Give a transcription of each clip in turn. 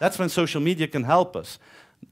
That's when social media can help us.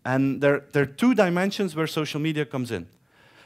And there, there are two dimensions where social media comes in.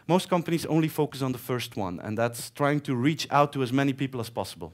Most companies only focus on the first one, and that's trying to reach out to as many people as possible.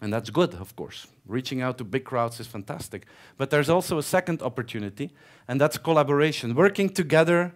And that's good, of course. Reaching out to big crowds is fantastic. But there's also a second opportunity, and that's collaboration, working together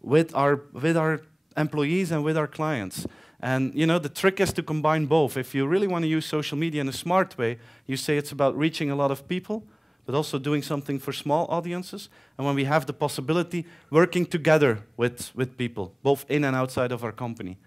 with our, with our employees and with our clients. And you know, the trick is to combine both. If you really want to use social media in a smart way, you say it's about reaching a lot of people, but also doing something for small audiences. And when we have the possibility, working together with, with people, both in and outside of our company.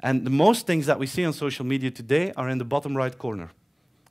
And the most things that we see on social media today are in the bottom right corner.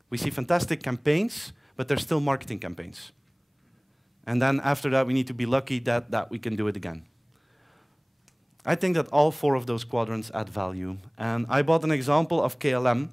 We see fantastic campaigns, but they're still marketing campaigns. And then after that, we need to be lucky that, that we can do it again. I think that all four of those quadrants add value. And I bought an example of KLM,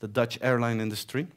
the Dutch airline industry.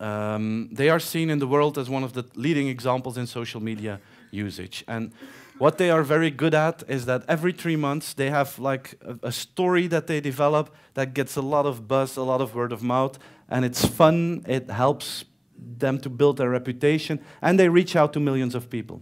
Um, they are seen in the world as one of the leading examples in social media usage. And what they are very good at is that every three months they have like a, a, story that they develop that gets a lot of buzz, a lot of word of mouth, and it's fun, it helps them to build their reputation, and they reach out to millions of people.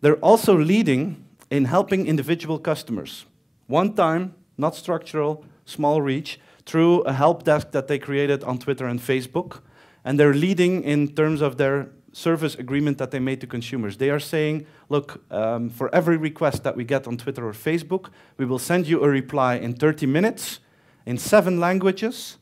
They're also leading in helping individual customers. One time, not structural, small reach, through a help desk that they created on Twitter and Facebook. And they're leading in terms of their service agreement that they made to consumers. They are saying, look, um, for every request that we get on Twitter or Facebook, we will send you a reply in 30 minutes in seven languages,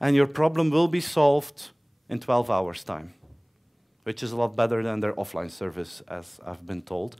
and your problem will be solved in 12 hours' time, which is a lot better than their offline service, as I've been told.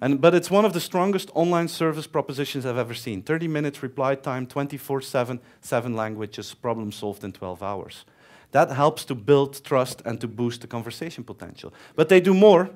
And, but it's one of the strongest online service propositions I've ever seen. 30 minutes reply time, 24-7, seven languages, problem solved in 12 hours. That helps to build trust and to boost the conversation potential. But they do more.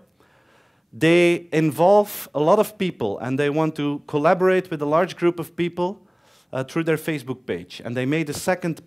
They involve a lot of people and they want to collaborate with a large group of people uh, through their Facebook page. And they made a second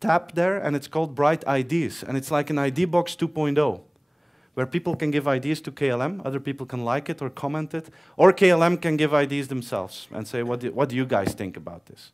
tab there and it's called Bright Ideas. And it's like an ID Box 2.0 where people can give ideas to KLM, other people can like it or comment it, or KLM can give ideas themselves and say, what do, what do you guys think about this?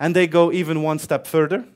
And they go even one step further.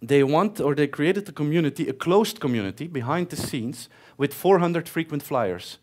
They want, or they created a community, a closed community behind the scenes with 400 frequent flyers.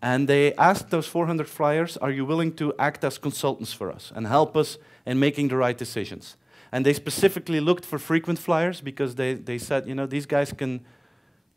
And they asked those 400 flyers, are you willing to act as consultants for us and help us in making the right decisions? And they specifically looked for frequent flyers because they, they said, you know, these guys can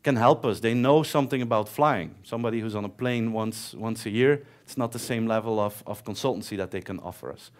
can help us. They know something about flying. Somebody who's on a plane once, once a year, it's not the same level of, of consultancy that they can offer us.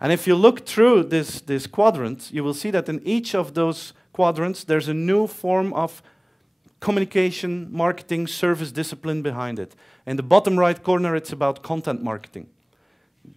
And if you look through this, this quadrant, you will see that in each of those quadrants, there's a new form of communication, marketing, service discipline behind it. In the bottom right corner, it's about content marketing,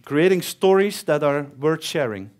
creating stories that are worth sharing.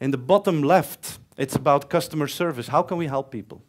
In the bottom left, it's about customer service. How can we help people?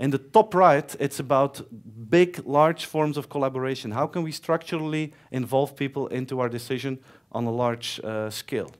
In the top right, it's about big, large forms of collaboration. How can we structurally involve people into our decision on a large uh, scale?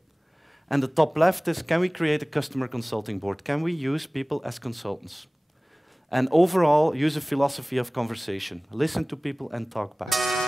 And the top left is, can we create a customer consulting board? Can we use people as consultants? And overall, use a philosophy of conversation. Listen to people and talk back.